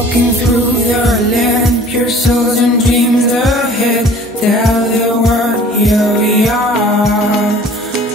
walking through the land, pure souls and dreams ahead. Tell the world, here we are.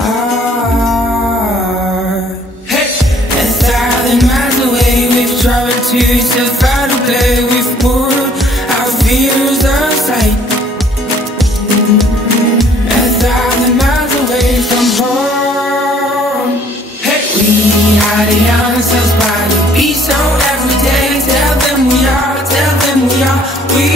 are. Hey! A thousand miles away, we've traveled to survive to play. We've put our fears aside. Mm-hmm. A thousand miles away from home. Hey! We are the answers the beat, so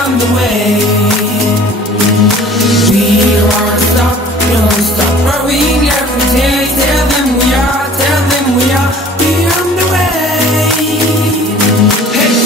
on the way. We won't stop, don't stop growing every day. Tell them we are, tell them we are, on the way.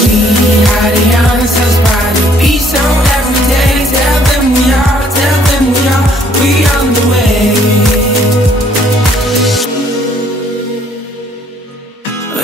We are the answers the beat, so every day. Tell them we are, tell them we are, we on the way.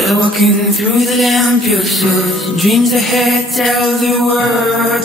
Walking through the lamppost, dreams ahead tell the world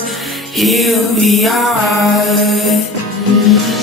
he'll be alright.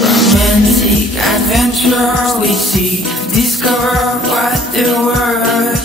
Romantic adventure we seek, discover what the world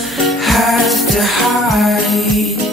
has to hide.